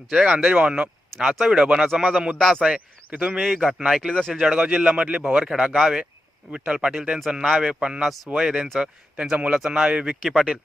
जय गांधेज भावांनो. आजचा व्हिडिओ बनवायचा माझा मुद्दा असा आहे की तुम्ही घटना ऐकलीच असेल जळगाव जिल्ह्यामधली भवरखेडा गाव आहे. विठ्ठल पाटील त्यांचं नाव आहे पन्नास वय आहे त्यांचं. त्यांच्या मुलाचं नाव आहे विक्की पाटील.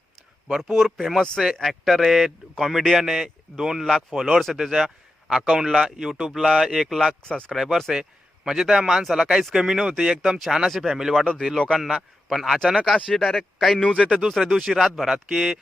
भरपूर फेमस आहे ॲक्टर आहे कॉमेडियन आहे. दोन लाख फॉलोअर्स आहे त्याच्या अकाउंटला यूट्यूबला एक लाख सबस्क्रायबर्स आहे. म्हणजे त्या माणसाला काहीच कमी नव्हती एकदम छान अशी फॅमिली वाटत होती लोकांना. पण अचानक अशी डायरेक्ट काही न्यूज येते दुसऱ्या दिवशी रातभरात की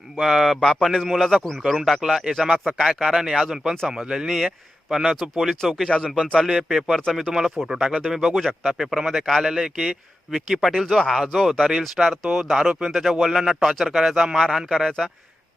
बापानेच मुलाचा खून करून टाकला. याच्या मागचं काय कारण आहे अजून पण समजलेलं नाही आहे पण पोलीस चौकशी अजून पण चालू आहे. पेपरचा मी तुम्हाला फोटो टाकला तुम्ही बघू शकता. पेपरमध्ये काय आलेलं आहे की विक्की पाटील जो हा जो होता रील स्टार तो दारू पिऊन त्याच्या वडिलांना टॉर्चर करायचा मारहाण करायचा.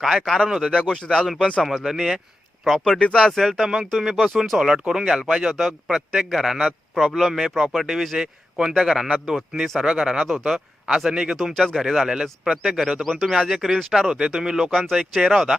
काय कारण होतं त्या गोष्टीचं अजून पण समजलं नाही आहे प्रॉपर्टीचा असेल तर मग तुम्ही बसून सॉल्व आउट करून घ्यायला पाहिजे होतं. प्रत्येक घराण्यात प्रॉब्लेम आहे प्रॉपर्टीविषयी कोणत्या घराण्यात होत नाही सर्व घराण्यात होतं. असं नाही की तुमच्याच घरी झालेलं आहे. प्रत्येक घरी होतं. पण तुम्ही आज एक रील स्टार होते. तुम्ही लोकांचा एक चेहरा होता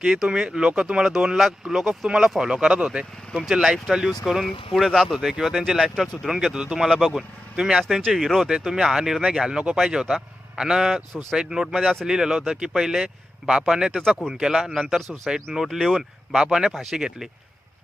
की तुम्ही लोक तुम्हाला दोन लाख लोक तुम्हाला फॉलो करत होते. तुमचे लाईफस्टाईल यूज करून पुढे जात होते किंवा त्यांची लाईफस्टाईल सुधारून घेत होते तुम्हाला बघून. तुम्ही आज त्यांचे हिरो होते. तुम्ही हा निर्णय घ्यायला नको पाहिजे होता. आणि सुसाईड नोटमध्ये असं लिहिलेलं होतं की पहिले बापाने त्याचा खून केला नंतर सुसाईड नोट लिहून बापाने फाशी घेतली.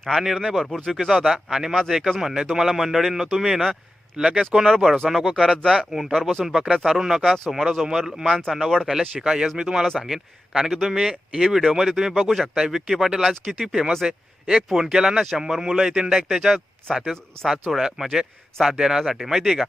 हा निर्णय भरपूर चुकीचा होता. आणि माझं एकच म्हणणं आहे तुम्हाला मंडळींना तुम्ही ना लगेच कोणावर भरोसा नको करत जा उंटावर बसून बकऱ्या चारू नका समोरासमोर माणसांना ओळखायला शिका हेच मी तुम्हाला सांगेन. कारण की तुम्ही हे व्हिडिओमध्ये तुम्ही बघू शकता विक्की पाटील आज किती फेमस आहे. एक फोन केला ना शंभर मुलं येतील डायरेक्ट त्याच्या साथे साथ सोडा म्हणजे साथ देण्यासाठी माहिती आहे का?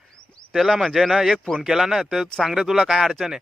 त्याला म्हणजे ना एक फोन केला ना तर सांग रे तुला काय अडचण आहे.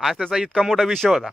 आज त्याचा इतका मोठा विषय होता.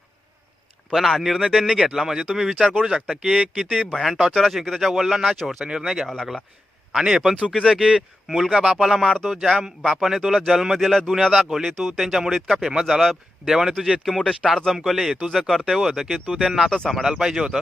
पण हा निर्णय त्यांनी घेतला म्हणजे तुम्ही विचार करू शकता की किती भयान टॉर्चर असेल की त्याच्या वडिलांना शेवटचा निर्णय घ्यावा लागला. आणि हे पण चुकीचं आहे की मुलगा बापाला मारतो ज्या बापाने तुला जन्म दिला दुनिया दाखवली तू त्यांच्यामुळे इतका फेमस झाला देवाने तुझे इतके मोठे स्टार चमकवले हे तुझं कर्तव्य होतं की तू त्यांना आता सांभाळायला पाहिजे होतं.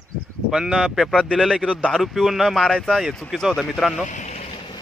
पण पेपरात दिलेलं आहे की तो दारू पिऊन न मारायचा हे चुकीचं होतं मित्रांनो.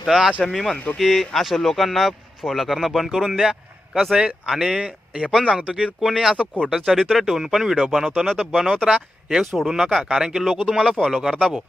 तर अशा मी म्हणतो की अशा लोकांना फॉलो करणं बंद करून द्या. कसं आहे आणि हे पण सांगतो की कोणी असं खोटं चरित्र ठेवून पण व्हिडिओ बनवतो ना तर बनवत राहा हे सोडू नका. कारण की लोक तुम्हाला फॉलो करता भाऊ.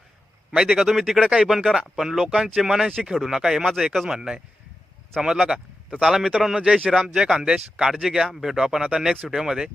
माहिती आहे का तुम्ही तिकडे काही पण करा पण लोकांचे मनांशी खेळू नका हे माझं एकच म्हणणं आहे. समजलं का? तर चला मित्रांनो जय श्रीराम जय खानदेश काळजी घ्या भेटू आपण आता नेक्स्ट व्हिडिओमध्ये